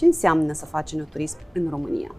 ce înseamnă să faci turism în România?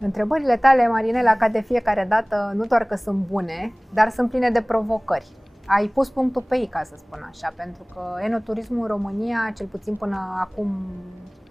Întrebările tale, Marinela, ca de fiecare dată, nu doar că sunt bune, dar sunt pline de provocări. Ai pus punctul pe ei, ca să spun așa, pentru că enoturismul în România, cel puțin până acum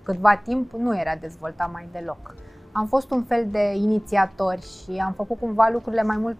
câtva timp, nu era dezvoltat mai deloc. Am fost un fel de inițiatori și am făcut cumva lucrurile mai mult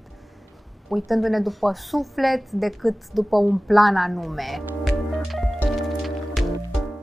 uitându-ne după suflet decât după un plan anume.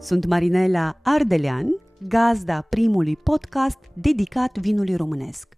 Sunt Marinela Ardelean, gazda primului podcast dedicat vinului românesc.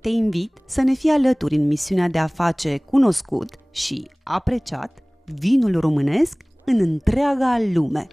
Te invit să ne fii alături în misiunea de a face cunoscut și apreciat vinul românesc în întreaga lume.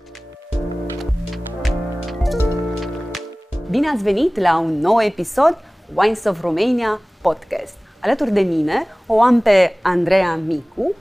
Bine ați venit la un nou episod Wines of Romania podcast. Alături de mine o am pe Andreea Micu,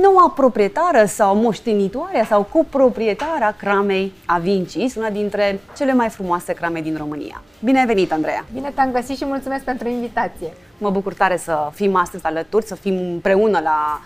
noua proprietară sau moștenitoare sau coproprietara cramei Avincis, una dintre cele mai frumoase crame din România. Bine ai venit, Andreea! Bine te-am găsit și mulțumesc pentru invitație! Mă bucur tare să fim astăzi alături, să fim împreună la,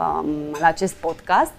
um, la acest podcast.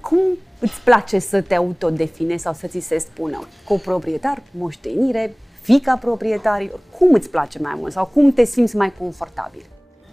Cum îți place să te autodefinezi sau să ți se spună coproprietar, moștenire, fica proprietarilor? Cum îți place mai mult sau cum te simți mai confortabil?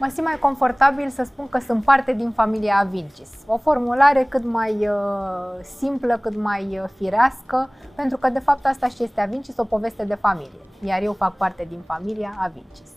Mă simt mai confortabil să spun că sunt parte din familia Avincis. O formulare cât mai uh, simplă, cât mai uh, firească, pentru că de fapt asta și este Avincis, o poveste de familie. Iar eu fac parte din familia Avincis.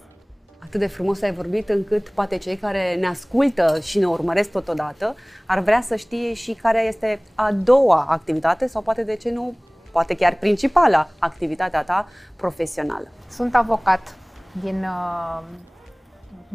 Atât de frumos ai vorbit încât poate cei care ne ascultă și ne urmăresc totodată ar vrea să știe și care este a doua activitate sau poate de ce nu poate chiar principala activitatea ta profesională. Sunt avocat din, uh,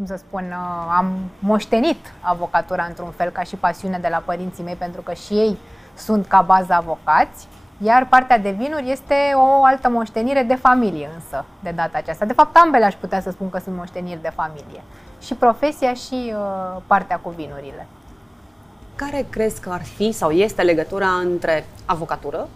cum să spun, uh, am moștenit avocatura într-un fel ca și pasiune de la părinții mei pentru că și ei sunt ca bază avocați. Iar partea de vinuri este o altă moștenire de familie însă, de data aceasta. De fapt, ambele aș putea să spun că sunt moșteniri de familie. Și profesia și uh, partea cu vinurile. Care crezi că ar fi sau este legătura între avocatură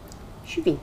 și vin.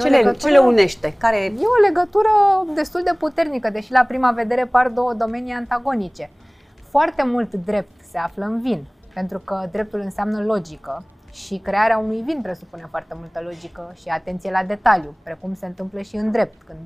Ce le, ce le unește? Care... E o legătură destul de puternică, deși la prima vedere par două domenii antagonice. Foarte mult drept se află în vin, pentru că dreptul înseamnă logică și crearea unui vin presupune foarte multă logică și atenție la detaliu, precum se întâmplă și în drept. Când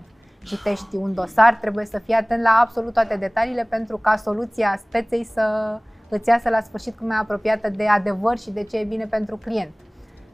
citești un dosar, trebuie să fii atent la absolut toate detaliile pentru ca soluția speței să îți iasă la sfârșit cum e apropiată de adevăr și de ce e bine pentru client.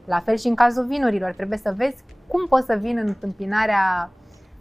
La fel și în cazul vinurilor, trebuie să vezi cum poți să vin în întâmpinarea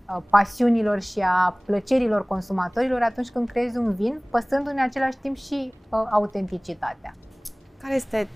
uh, pasiunilor și a plăcerilor consumatorilor atunci când creezi un vin, păstrându în același timp și uh, autenticitatea. Care este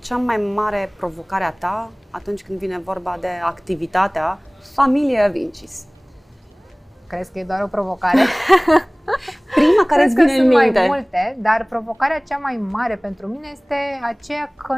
cea mai mare provocare a ta atunci când vine vorba de activitatea Familia Vincis? Crezi că e doar o provocare? Prima care îți vine în minte. mai multe, dar provocarea cea mai mare pentru mine este aceea că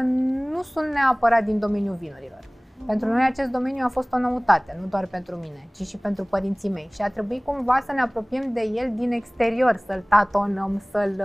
nu sunt neapărat din domeniul vinurilor. Pentru noi acest domeniu a fost o noutate, nu doar pentru mine, ci și pentru părinții mei. Și a trebuit cumva să ne apropiem de el din exterior, să-l tatonăm, să-l,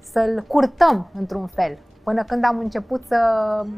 să-l curtăm într-un fel, până când am început să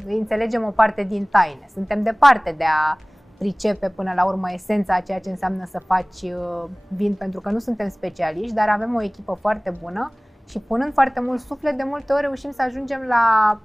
înțelegem o parte din taine. Suntem departe de a pricepe până la urmă esența a ceea ce înseamnă să faci uh, vin, pentru că nu suntem specialiști, dar avem o echipă foarte bună și punând foarte mult suflet, de multe ori reușim să ajungem la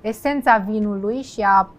esența vinului și a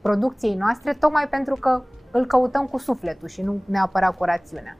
producției noastre, tocmai pentru că îl căutăm cu sufletul și nu neapărat cu rațiunea.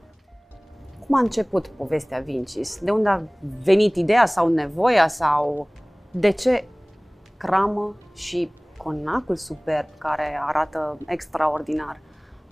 Cum a început povestea Vincis? De unde a venit ideea sau nevoia sau de ce cramă și conacul superb care arată extraordinar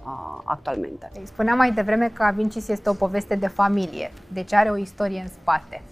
uh, actualmente. Spuneam mai devreme că Avincis este o poveste de familie, deci are o istorie în spate.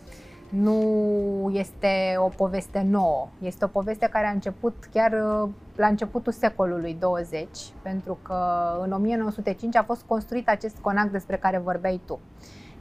Nu este o poveste nouă, este o poveste care a început chiar uh, la începutul secolului 20, pentru că în 1905 a fost construit acest conac despre care vorbeai tu.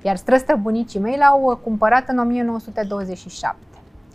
Iar străstrăbunicii mei l-au cumpărat în 1927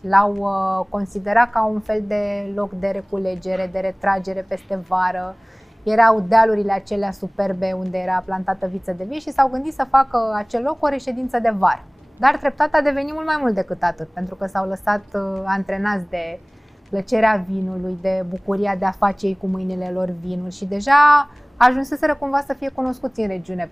l-au uh, considerat ca un fel de loc de reculegere, de retragere peste vară. Erau dealurile acelea superbe unde era plantată viță de vie și s-au gândit să facă acel loc o reședință de vară. Dar treptat a devenit mult mai mult decât atât, pentru că s-au lăsat uh, antrenați de plăcerea vinului, de bucuria de a face ei cu mâinile lor vinul și deja ajunseseră cumva să fie cunoscuți în regiune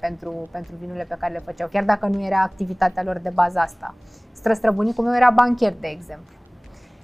pentru, pentru vinurile pe care le făceau, chiar dacă nu era activitatea lor de bază asta. Străstrăbunicul meu era bancher, de exemplu.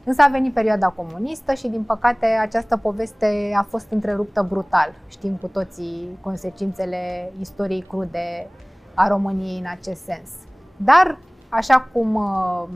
Însă a venit perioada comunistă și, din păcate, această poveste a fost întreruptă brutal. Știm cu toții consecințele istoriei crude a României în acest sens. Dar, așa cum uh,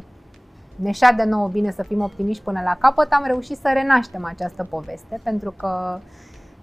ne de nouă bine să fim optimiști până la capăt, am reușit să renaștem această poveste, pentru că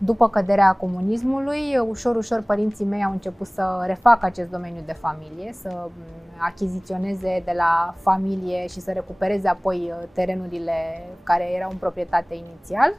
după căderea comunismului, ușor, ușor părinții mei au început să refacă acest domeniu de familie, să mm, achiziționeze de la familie și să recupereze apoi uh, terenurile care erau în proprietate inițial.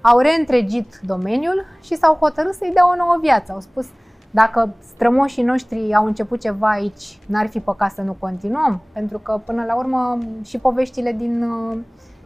Au reîntregit domeniul și s-au hotărât să-i dea o nouă viață. Au spus, dacă strămoșii noștri au început ceva aici, n-ar fi păcat să nu continuăm, pentru că până la urmă și poveștile din uh,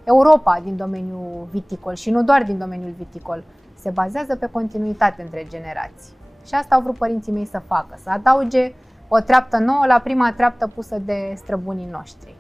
Europa, din domeniul viticol și nu doar din domeniul viticol, se bazează pe continuitate între generații. Și asta au vrut părinții mei să facă, să adauge o treaptă nouă la prima treaptă pusă de străbunii noștri.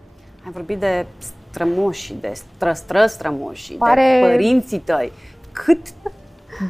Ai vorbit de strămoși, de stră strămoși, Pare... de părinții tăi. Cât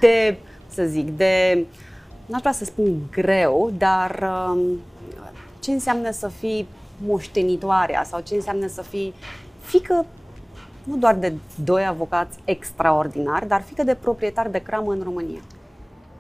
de, să zic, de, n-aș vrea să spun greu, dar um, ce înseamnă să fii moștenitoarea sau ce înseamnă să fii fică nu doar de doi avocați extraordinari, dar fică de proprietari de cramă în România?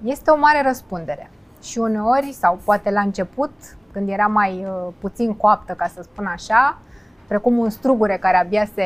Este o mare răspundere. Și uneori, sau poate la început, când era mai uh, puțin coaptă, ca să spun așa, precum un strugure care abia se,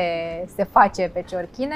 se face pe ciorchine,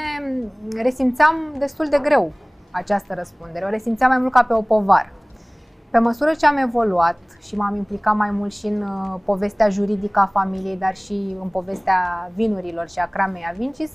resimțeam destul de greu această răspundere. O resimțeam mai mult ca pe o povară. Pe măsură ce am evoluat și m-am implicat mai mult și în uh, povestea juridică a familiei, dar și în povestea vinurilor și a cramei Avincis,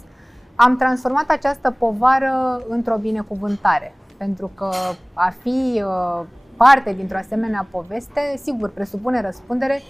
am transformat această povară într-o binecuvântare. Pentru că a fi uh, parte dintr-o asemenea poveste, sigur, presupune răspundere,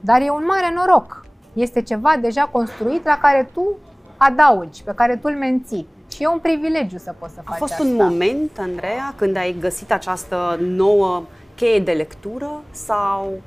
dar e un mare noroc. Este ceva deja construit la care tu adaugi, pe care tu îl menții. Și e un privilegiu să poți să faci asta. A fost asta. un moment, Andreea, când ai găsit această nouă cheie de lectură sau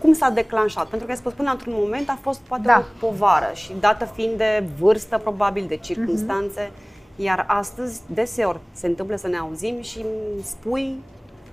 cum s-a declanșat? Pentru că ai spus până într-un moment a fost poate da. o povară și dată fiind de vârstă probabil, de circunstanțe, mm-hmm. iar astăzi deseori se întâmplă să ne auzim și îmi spui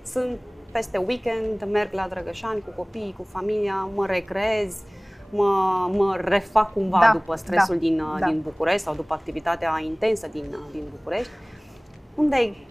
sunt peste weekend, merg la Drăgășani cu copiii, cu familia, mă recreez, mă, mă refac cumva da, după stresul da, din, da. din București sau după activitatea intensă din, din București. Unde ai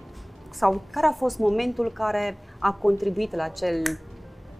sau care a fost momentul care a contribuit la acel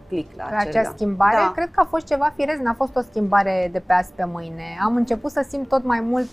click, la, la acel, acea schimbare? Da. Cred că a fost ceva firez, n-a fost o schimbare de pe azi pe mâine. Am început să simt tot mai mult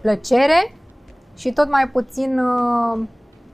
plăcere și tot mai puțin uh,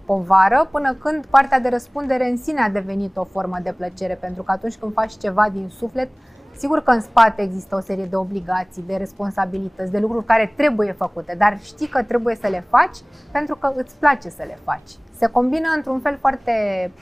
povară, până când partea de răspundere în sine a devenit o formă de plăcere, pentru că atunci când faci ceva din suflet, Sigur că în spate există o serie de obligații, de responsabilități, de lucruri care trebuie făcute, dar știi că trebuie să le faci pentru că îți place să le faci. Se combină într-un fel foarte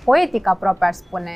poetic, aproape aș spune,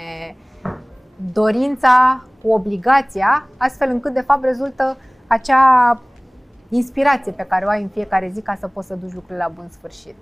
dorința cu obligația, astfel încât de fapt rezultă acea inspirație pe care o ai în fiecare zi ca să poți să duci lucrurile la bun sfârșit.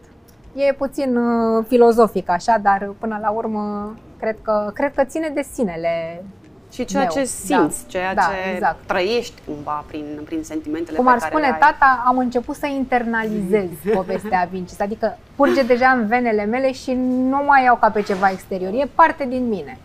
E puțin uh, filozofic așa, dar până la urmă cred că, cred că ține de sinele și ceea meu. ce simți, da, ceea da, ce exact. trăiești cumva prin, prin sentimentele Cum pe ar care spune tata, am început să internalizez povestea Vincis, adică curge deja în venele mele și nu mai iau ca pe ceva exterior, e parte din mine.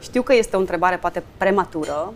Știu că este o întrebare poate prematură,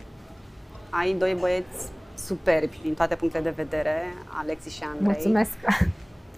ai doi băieți superbi din toate punctele de vedere, Alexis și Andrei. Mulțumesc!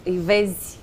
Îi vezi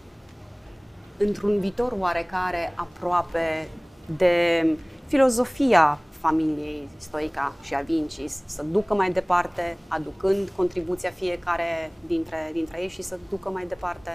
într-un viitor oarecare aproape de filozofia familiei Stoica și a Vincis să ducă mai departe, aducând contribuția fiecare dintre, dintre ei și să ducă mai departe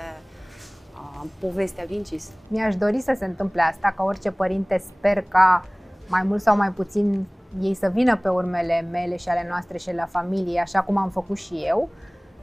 uh, povestea Vincis. Mi-aș dori să se întâmple asta, ca orice părinte sper ca mai mult sau mai puțin ei să vină pe urmele mele și ale noastre și la familie, așa cum am făcut și eu.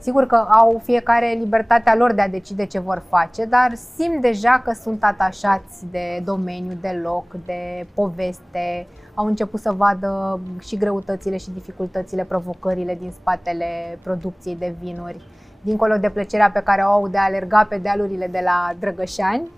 Sigur că au fiecare libertatea lor de a decide ce vor face, dar simt deja că sunt atașați de domeniu, de loc, de poveste, au început să vadă și greutățile și dificultățile, provocările din spatele producției de vinuri. Dincolo de plăcerea pe care o au de a alerga pe dealurile de la Drăgășani,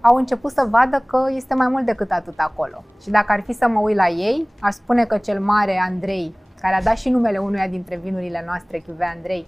au început să vadă că este mai mult decât atât acolo. Și dacă ar fi să mă uit la ei, aș spune că cel mare Andrei, care a dat și numele unuia dintre vinurile noastre, Chiuve Andrei,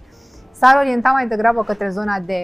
s-ar orienta mai degrabă către zona de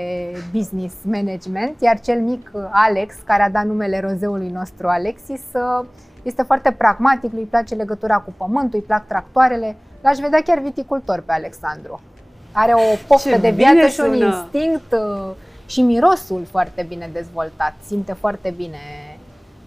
business management, iar cel mic Alex, care a dat numele rozeului nostru Alexis, este foarte pragmatic, îi place legătura cu pământul, îi plac tractoarele. L-aș vedea chiar viticultor pe Alexandru. Are o poftă Ce de bine viață și un sună! instinct uh, și mirosul foarte bine dezvoltat. Simte foarte bine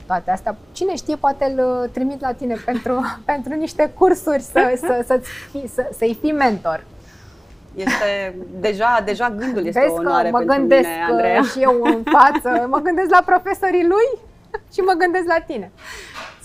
toate astea. Cine știe, poate îl uh, trimit la tine pentru, pentru niște cursuri să, să, să-ți fi, să, să-i fii mentor. Este deja, deja gândul este Vezi o că onoare mă pentru gândesc mine, uh, Andreea. și eu în față, mă gândesc la profesorii lui și mă gândesc la tine.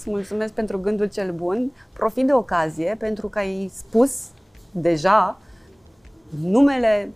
Îți mulțumesc pentru gândul cel bun. Profit de ocazie pentru că ai spus deja numele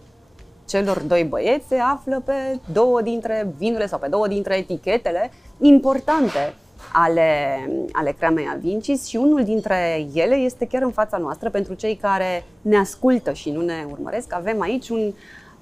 celor doi băieți se află pe două dintre vinurile sau pe două dintre etichetele importante ale, ale Cremei Avincis și unul dintre ele este chiar în fața noastră pentru cei care ne ascultă și nu ne urmăresc. Avem aici un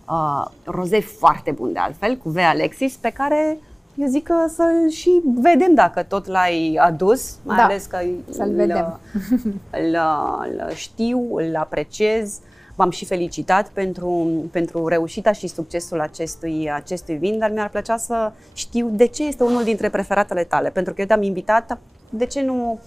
uh, roze foarte bun de altfel, cu V Alexis, pe care eu zic că să-l și vedem dacă tot l-ai adus, mai Da, ales că să-l îl- vedem. îl, îl știu, îl apreciez. V-am și felicitat pentru, pentru reușita și succesul acestui, acestui vin, dar mi-ar plăcea să știu de ce este unul dintre preferatele tale. Pentru că eu te-am invitat, de ce nu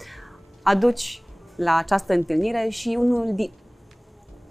aduci la această întâlnire și unul din...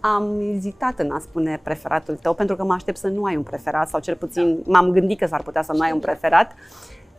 Am ezitat în a spune preferatul tău, pentru că mă aștept să nu ai un preferat, sau cel puțin m-am gândit că s-ar putea să nu ai un preferat.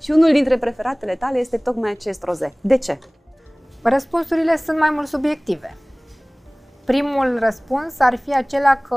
Și unul dintre preferatele tale este tocmai acest roze. De ce? Răspunsurile sunt mai mult subiective. Primul răspuns ar fi acela că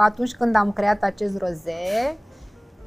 atunci când am creat acest roze,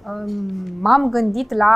um, m-am gândit la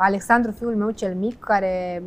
Alexandru, fiul meu cel mic, care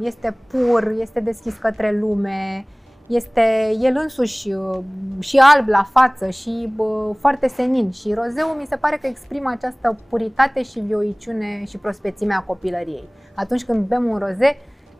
este pur, este deschis către lume, este el însuși uh, și alb la față și bă, foarte senin. Și rozeul mi se pare că exprimă această puritate și vioiciune și prospețimea copilăriei. Atunci când bem un roze,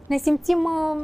ne simțim uh,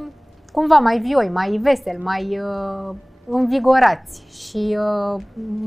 cumva mai vioi, mai vesel, mai uh, învigorați și uh,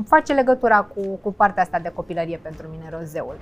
face legătura cu, cu partea asta de copilărie pentru mine, rozeul.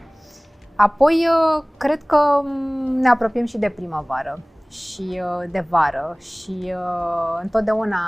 Apoi, uh, cred că mm, ne apropiem și de primăvară și uh, de vară și uh, întotdeauna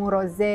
un roze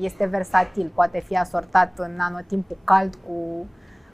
este versatil, poate fi asortat în anotimpul cald cu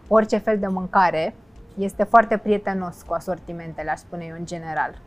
orice fel de mâncare. Este foarte prietenos cu asortimentele, aș spune eu, în general.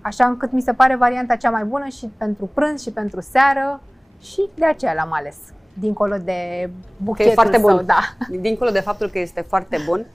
Așa încât mi se pare varianta cea mai bună și pentru prânz și pentru seară și de aceea l-am ales. Dincolo de buchetul foarte bun. său, da. Dincolo de faptul că este foarte bun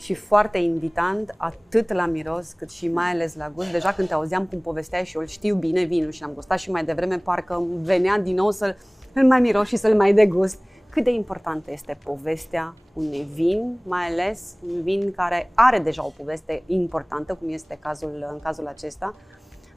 și foarte invitant, atât la miros cât și mai ales la gust. Deja când te auzeam cum povesteai și eu îl știu bine vinul și l-am gustat și mai devreme, parcă îmi venea din nou să-l îl mai miros și să-l mai degust. Cât de importantă este povestea unui vin, mai ales un vin care are deja o poveste importantă, cum este cazul, în cazul acesta,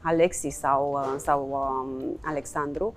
Alexis sau, sau um, Alexandru.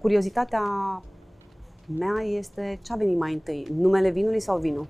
Curiozitatea mea este ce a venit mai întâi, numele vinului sau vinul?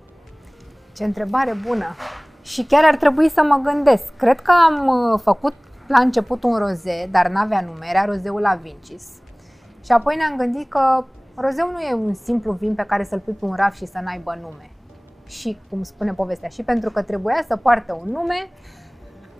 Ce întrebare bună! Și chiar ar trebui să mă gândesc. Cred că am uh, făcut la început un roze, dar n-avea nume, era rozeul Avincis. Și apoi ne-am gândit că rozeul nu e un simplu vin pe care să-l pui pe un raf și să n-aibă nume. Și, cum spune povestea, și pentru că trebuia să poartă un nume,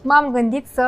m-am gândit să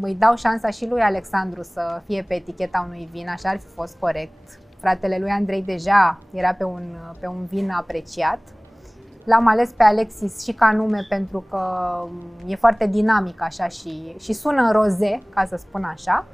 îi dau șansa și lui Alexandru să fie pe eticheta unui vin, așa ar fi fost corect. Fratele lui Andrei deja era pe un, pe un vin apreciat. L-am ales pe Alexis și ca nume pentru că e foarte dinamic așa și, și sună în roze, ca să spun așa.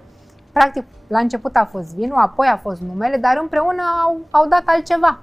Practic, la început a fost vinul, apoi a fost numele, dar împreună au, au dat altceva.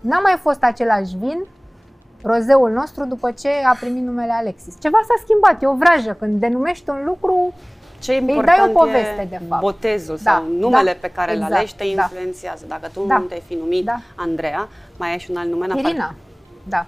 N-a mai fost același vin, rozeul nostru, după ce a primit numele Alexis. Ceva s-a schimbat, e o vrajă. Când denumești un lucru, Ce dai o important poveste, e de fapt. botezul Da, sau numele da, pe care îl exact, alegi te da. influențează. Dacă tu Da. nu te-ai fi numit Da. Andreea, mai ai și un alt nume în afară. Irina. Da.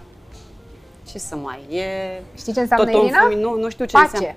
Ce să mai e? Știi ce înseamnă Tot un Irina? fumi- nu, nu știu ce Pace. înseamnă.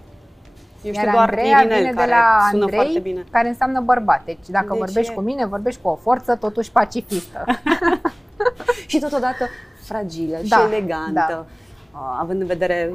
Eu știu Iar doar Andreea Irinel, vine de care la sună Andrei, foarte bine. care înseamnă bărbat. Deci dacă Deci vorbești e- cu mine, vorbești cu o forță, totuși pacifistă. Și totodată fragilă și Da, elegantă, da. uh, având în vedere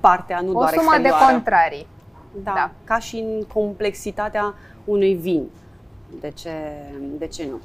partea nu o doar sumă de exterioară. contrarii. Da, Da. ca și în complexitatea unui vin. De ce, de ce nu?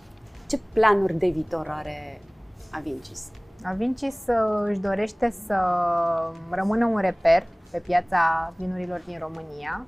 Ce planuri de viitor are Avincis? Avincis uh, își dorește să rămână un reper pe piața vinurilor din România,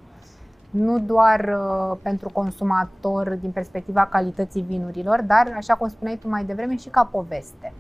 nu doar uh, pentru consumator din perspectiva calității vinurilor, dar, așa cum spuneai tu mai devreme, și ca poveste.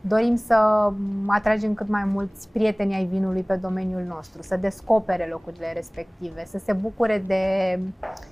Dorim să atragem cât mai mulți prieteni ai vinului pe domeniul nostru, să descopere locurile respective, să se bucure de Uh,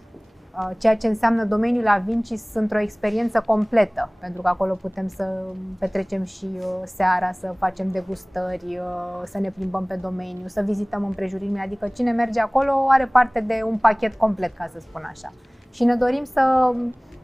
ceea ce înseamnă domeniul la Vincis într-o experiență completă, pentru că acolo putem să petrecem și uh, seara, să facem degustări, uh, să ne plimbăm pe domeniu, să vizităm împrejurimile, adică cine merge acolo are parte de un pachet complet, ca să spun așa. Și ne dorim să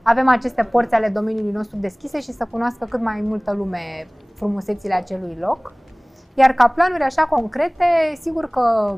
avem aceste porți ale domeniului nostru deschise și să cunoască cât mai multă lume frumusețile acelui loc. Iar ca planuri așa concrete, sigur că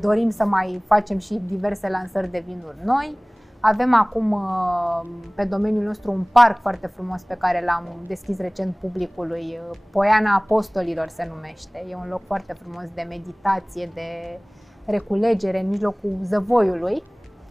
dorim să mai facem și diverse lansări de vinuri noi, avem acum uh, pe domeniul nostru un parc foarte frumos pe care l-am deschis recent publicului. Uh, Poiana Apostolilor se numește. E un loc foarte frumos de meditație, de reculegere în mijlocul zăvoiului,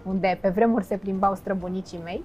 unde pe vremuri se plimbau străbunicii mei,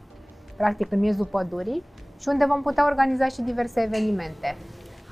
practic în miezul pădurii, și unde vom putea organiza și diverse evenimente.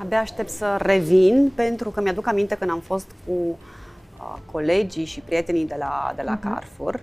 Abia aștept să revin, pentru că mi-aduc aminte când am fost cu uh, colegii și prietenii de la, de la uh-huh. Carrefour,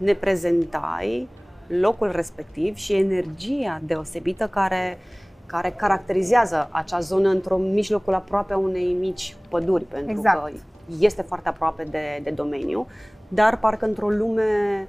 ne prezentai locul respectiv și energia deosebită care, care caracterizează acea zonă într-un mijlocul aproape a unei mici păduri, pentru exact. că este foarte aproape de, de domeniu, dar parcă într-o lume,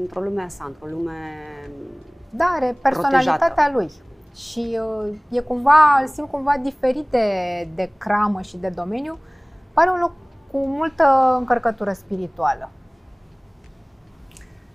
într-o lume a sa, într-o lume Da, are personalitatea protejată. lui și uh, e cumva, îl simt cumva diferit de, de cramă și de domeniu. Pare un loc cu multă încărcătură spirituală.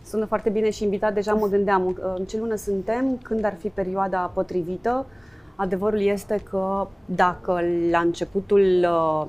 Sună foarte bine și invitat deja mă gândeam în ce lună suntem, când ar fi perioada potrivită. Adevărul este că dacă la începutul uh,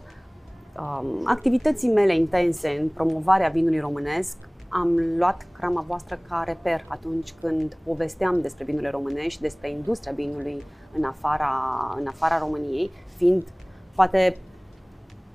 um, activității mele intense în promovarea vinului românesc, am luat crama voastră ca reper atunci când povesteam despre vinurile românești, despre industria vinului în afara, în afara României, fiind poate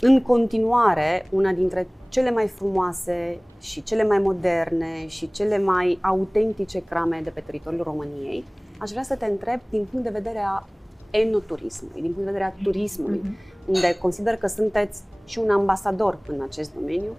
în continuare una dintre cele mai frumoase și cele mai moderne și cele mai autentice crame de pe teritoriul României, aș vrea să te întreb din punct de vedere a enoturismului, din punct de vedere a turismului, mm-hmm. unde consider că sunteți și un ambasador în acest domeniu.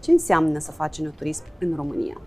Ce înseamnă să faci enoturism în România?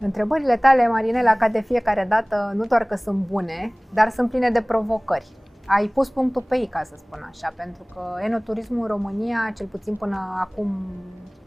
Întrebările tale, Marinela, ca de fiecare dată, nu doar că sunt bune, dar sunt pline de provocări ai pus punctul pe ei, ca să spun așa, pentru că enoturismul în România, cel puțin până acum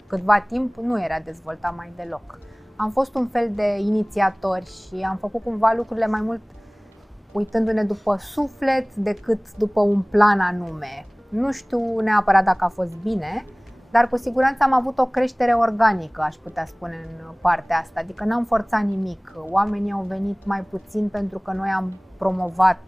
câtva timp, nu era dezvoltat mai deloc. Am fost un fel de inițiatori și am făcut cumva lucrurile mai mult uitându-ne după suflet decât după un plan anume. Nu știu neapărat dacă a fost bine, dar cu siguranță am avut o creștere organică, aș putea spune, în partea asta. Adică n-am forțat nimic. Oamenii au venit mai puțin pentru că noi am promovat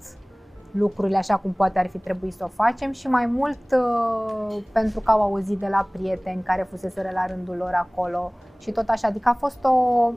lucrurile așa cum poate ar fi trebuit să o facem și mai mult uh, pentru că au auzit de la prieteni care fusese la rândul lor acolo și tot așa. Adică a fost o,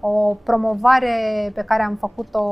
o promovare pe care am făcut-o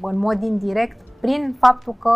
în mod indirect prin faptul că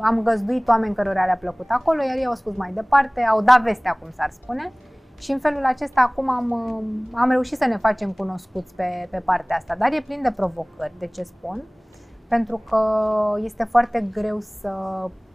am găzduit oameni cărora le-a plăcut acolo, iar ei au spus mai departe, au dat vestea, cum s-ar spune. Și în felul acesta acum am, am reușit să ne facem cunoscuți pe, pe partea asta. Dar e plin de provocări, de ce spun pentru că este foarte greu să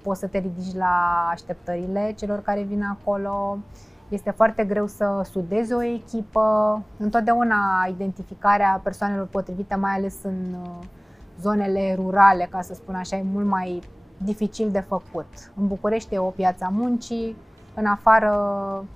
poți să te ridici la așteptările celor care vin acolo. Este foarte greu să sudezi o echipă. Întotdeauna identificarea persoanelor potrivite, mai ales în uh, zonele rurale, ca să spun așa, e mult mai dificil de făcut. În București e o piață a muncii, în afară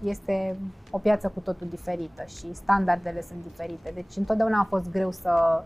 este o piață cu totul diferită și standardele sunt diferite. Deci întotdeauna a fost greu să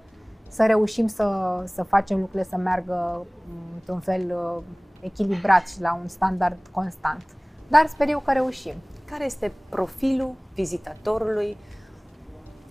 să reușim să, să facem lucrurile să meargă într-un fel uh, echilibrat și la un standard constant. Dar sper eu că reușim. Care este profilul vizitatorului,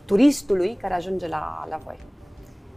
turistului care ajunge la, la voi?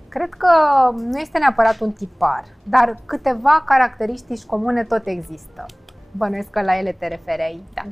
Cred că nu este neapărat un tipar, dar câteva caracteristici comune tot există. Bănuiesc că la ele te referi aici. Da.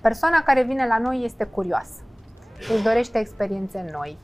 Persoana care vine la noi este curioasă, își dorește experiențe noi,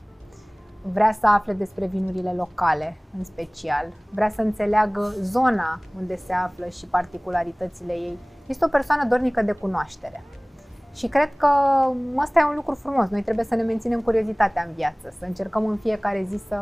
vrea să afle despre vinurile locale în special, vrea să înțeleagă zona unde se află și particularitățile ei. Este o persoană dornică de cunoaștere. Și cred că ăsta e un lucru frumos. Noi trebuie să ne menținem curiozitatea în viață, să încercăm în fiecare zi să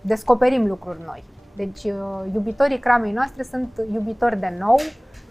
descoperim lucruri noi. Deci, uh, iubitorii cramei noastre sunt iubitori de nou,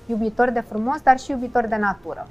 iubitori de frumos, dar și iubitori de natură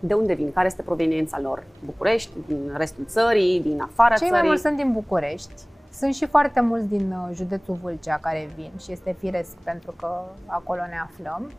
de unde vin, care este proveniența lor? București, din restul țării, din afara Cei țării? mai mulți sunt din București. Sunt și foarte mulți din uh, județul Vâlcea care vin și este firesc pentru că acolo ne aflăm.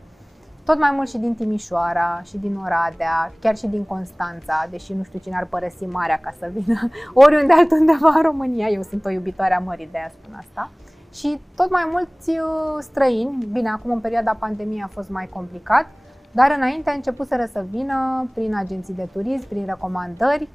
tot mai mult și din Timișoara, și din Oradea, chiar și din Constanța, deși nu știu cine ar părăsi marea ca să vină oriunde altundeva în România. Eu sunt o iubitoare a mării, de aia spun asta. Și tot mai mulți uh, străini, bine, acum în perioada pandemiei a fost mai complicat, dar înainte a început să vină prin agenții de turism, prin recomandări,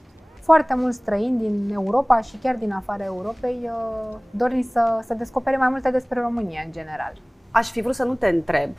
foarte mulți străini din Europa și chiar din afara Europei uh, dorni să, să descopere mai multe despre România în general. Aș fi vrut să nu te întreb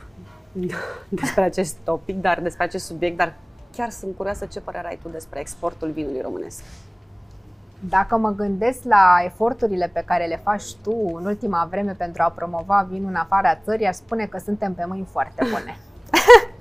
despre acest topic, dar despre acest subiect, dar chiar sunt curioasă ce părere ai tu despre exportul vinului românesc. Dacă mă gândesc la eforturile pe care le faci tu în ultima vreme pentru a promova vinul în afara țării, aș spune că suntem pe mâini foarte bune.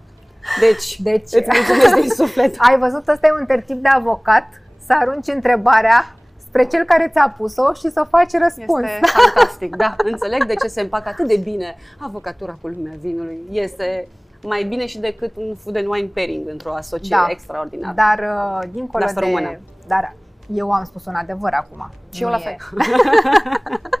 Deci, deci îți mulțumesc din suflet. Ai văzut, ăsta e un tertip de avocat, să arunci întrebarea spre cel care ți-a pus-o și să faci răspuns. Este fantastic, da. Înțeleg de ce se împacă atât de bine avocatura cu lumea vinului. Este mai bine și decât un food and wine pairing într-o asociere da. extraordinară. Dar uh, dincolo de... Română. Dar eu am spus un adevăr acum. Și eu la fel.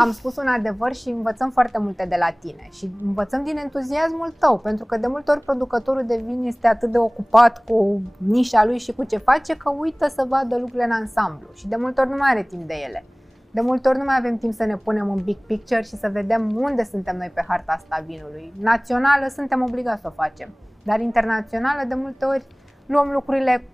am spus un adevăr și învățăm foarte multe de la tine și învățăm din entuziasmul tău, pentru că de multe ori producătorul de vin este atât de ocupat cu nișa lui și cu ce face că uită să vadă lucrurile în ansamblu și de multe ori nu mai are timp de ele. De multe ori nu mai avem timp să ne punem un big picture și să vedem unde suntem noi pe harta asta vinului. Națională suntem obligați să o facem, dar internațională de multe ori luăm lucrurile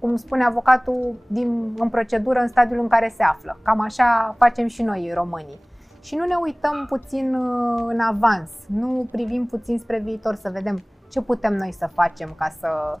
cum spune avocatul, din, în procedură în stadiul în care se află. Cam așa facem și noi, românii. Și nu ne uităm puțin uh, în avans, nu privim puțin spre viitor să vedem ce putem noi să facem ca să,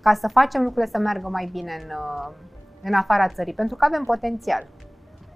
ca să facem lucrurile să meargă mai bine în, uh, în afara țării, pentru că avem potențial.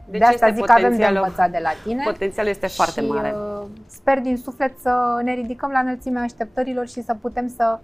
Deci de asta zic că avem de învățat de la tine. Potențialul este foarte și, mare. Uh, sper din suflet să ne ridicăm la înălțimea așteptărilor și să putem să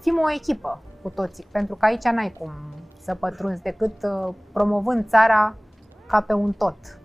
fim o echipă cu toții, pentru că aici n-ai cum să pătrunzi decât uh, promovând țara ca pe un tot.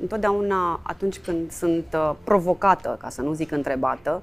Întotdeauna atunci când sunt uh, provocată, ca să nu zic întrebată,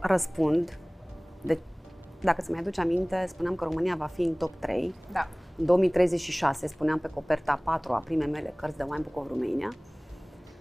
răspund. De, dacă să-mi aduce aminte, spuneam că România va fi în top 3. Da. În 2036 spuneam pe coperta 4 a primei mele cărți de Wine Book of Romania.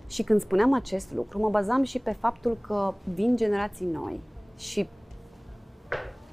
Și când spuneam acest lucru, mă bazam și pe faptul că vin generații noi și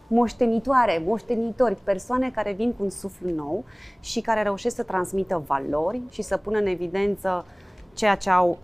moștenitoare, moștenitori, persoane care vin cu un suflu nou și care reușesc să transmită valori și să pună în evidență ceea ce au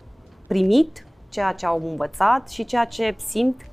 primit, ceea ce au învățat și ceea ce simt,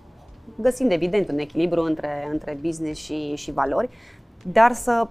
găsind evident un echilibru între, între business și, și valori, dar să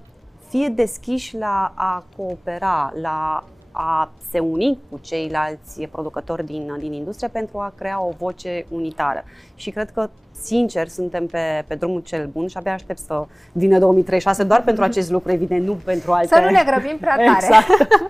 fie deschiși la a coopera, la a se uni cu ceilalți producători din, din industrie pentru a crea o voce unitară. Și cred că, sincer, suntem pe, pe drumul cel bun și abia aștept să vină 2036 doar pentru acest lucru, evident, nu pentru alte... Să nu ne grăbim prea tare. Exact.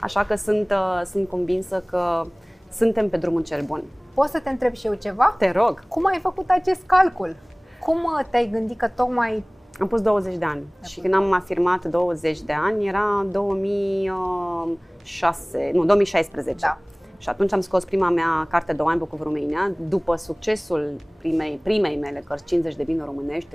Așa că sunt, uh, sunt convinsă că suntem pe drumul cel bun. Poți să te întreb și eu ceva? Te rog. Cum ai făcut acest calcul? Cum uh, te-ai gândit că tocmai am pus 20 de ani de și când am afirmat 20 de ani era 2006, nu, 2016. Da. Și atunci am scos prima mea carte de Wine Book of Romania, după succesul primei, primei mele cărți 50 de vine românești,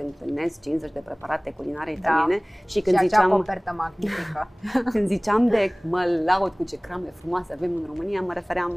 întâlnesc 50 de preparate culinare da. italiene da. și când și ziceam copertă magnifică. când ziceam de mă laud cu ce crame frumoase avem în România, mă refeream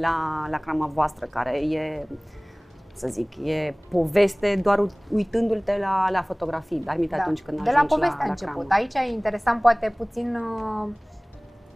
la, la crama voastră, care e să zic. E poveste doar uitându-te la, la fotografii, dar da. atunci când De la poveste a început. La Aici e interesant, poate puțin uh,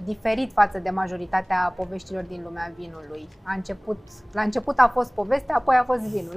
diferit față de majoritatea poveștilor din lumea vinului. A început, la început a fost povestea, apoi a fost vinul.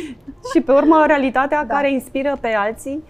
și pe urmă realitatea da. care inspiră pe alții,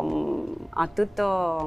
um, atât uh,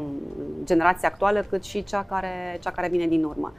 generația actuală cât și cea care, cea care vine din urmă.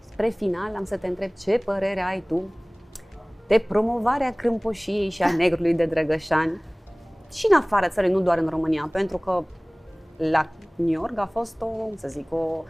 Spre final am să te întreb ce părere ai tu de promovarea crâmpoșiei și a negrului de Drăgășani și în afara țării, nu doar în România, pentru că la New York a fost o, să zic, o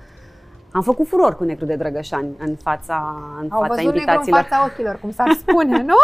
am făcut furor cu negru de Drăgășani în fața, în Au fața văzut invitațiilor. în fața ochilor, cum s-ar spune, nu?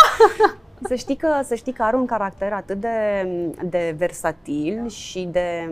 să, știi că, să știi că are un caracter atât de, de versatil și de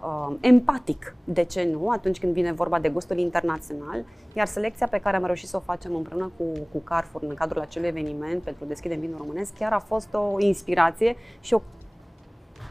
uh, empatic, de ce nu, atunci când vine vorba de gustul internațional. Iar selecția pe care am reușit să o facem împreună cu, cu Carrefour în cadrul acelui eveniment pentru Deschidem Vinul Românesc chiar a fost o inspirație și o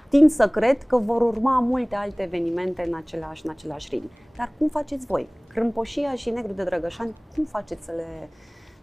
tind să cred că vor urma multe alte evenimente în același, în același ritm. Dar cum faceți voi? Crâmpoșia și negru de drăgășani, cum faceți să le,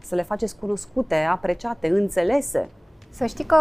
să le faceți cunoscute, apreciate, înțelese? Să știi că,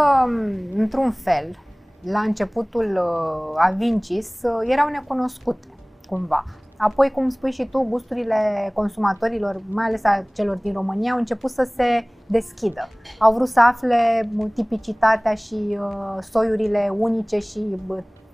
într-un fel, la începutul uh, Avincis uh, erau necunoscute, cumva. Apoi, cum spui și tu, gusturile consumatorilor, mai ales a celor din România, au început să se deschidă. Au vrut să afle tipicitatea și uh, soiurile unice și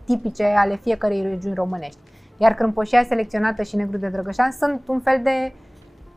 tipice ale fiecărei regiuni românești. Iar crâmpoșia selecționată și negru de Drăgășan sunt un fel de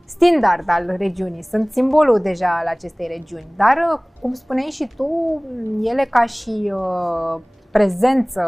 standard al regiunii, sunt simbolul deja al acestei regiuni. Dar, cum spuneai și tu, ele ca și uh, prezență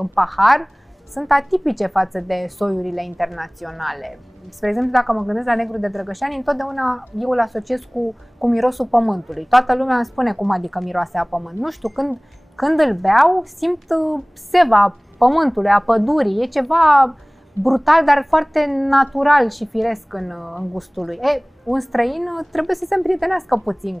în pahar sunt atipice față de soiurile internaționale. Spre exemplu, dacă mă gândesc la negru de Drăgășani, întotdeauna eu îl asociez cu, cu mirosul pământului. Toată lumea îmi spune cum adică miroase a pământ. Nu știu, când, când îl beau, simt uh, seva pământului, a pădurii. E ceva brutal, dar foarte natural și firesc în, în gustul lui. E, un străin trebuie să se împrietenească puțin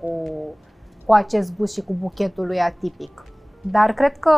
cu, cu acest gust și cu buchetul lui atipic. Dar cred că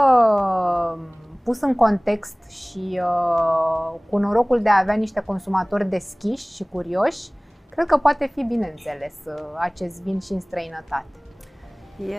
pus în context și uh, cu norocul de a avea niște consumatori deschiși și curioși, cred că poate fi bine înțeles uh, acest vin și în străinătate.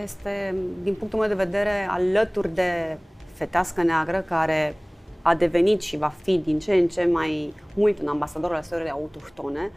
Este, din punctul meu de vedere, alături de fetească neagră, care a devenit și va fi din ce în ce mai mult un ambasador al sării autohtone,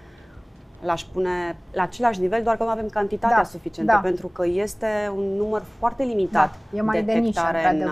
l-aș pune la același nivel, doar că nu avem cantitatea da, suficientă, da. pentru că este un număr foarte limitat da, e mai de, de nișă, în,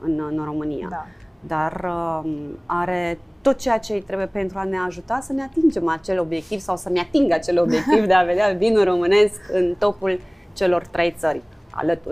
în, în România. Da. Dar um, are tot ceea ce îi trebuie pentru a ne ajuta să ne atingem acel obiectiv sau să-mi atingă acel obiectiv de a vedea vinul românesc în topul celor trei țări alăt-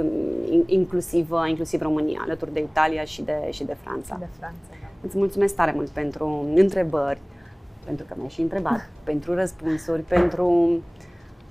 inclusiv, inclusiv România, alături de Italia și de, și de Franța. De Franța da. Îți mulțumesc tare mult pentru întrebări, pentru că mi-ai și întrebat, pentru răspunsuri, pentru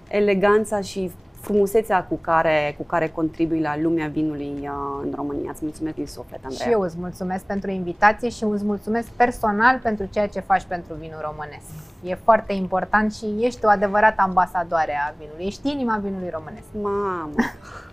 eleganța și frumusețea cu care, cu care contribui la lumea vinului uh, în România. Îți mulțumesc din suflet, Andreea. Și eu îți mulțumesc pentru invitație și îți mulțumesc personal pentru ceea ce faci pentru vinul românesc. E foarte important și ești o adevărată ambasadoare a vinului. Ești inima vinului românesc. Mamă!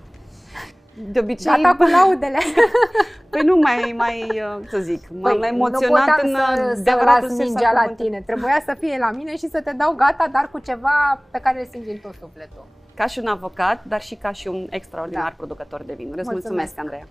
de obicei... Gata cu laudele. Păi nu mai, mai uh, să zic, păi, mai emoționat în să, să las mingea la tine. Trebuia să fie la mine și să te dau gata, dar cu ceva pe care îl simți în tot sufletul. Ca și un avocat, dar și ca și un extraordinar da. producător de vinuri. Îți mulțumesc, mulțumesc Andreea.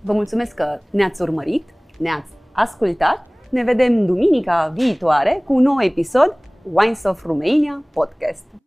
Vă mulțumesc că ne-ați urmărit, ne-ați ascultat ne vedem duminica viitoare cu un nou episod Wines of Romania Podcast.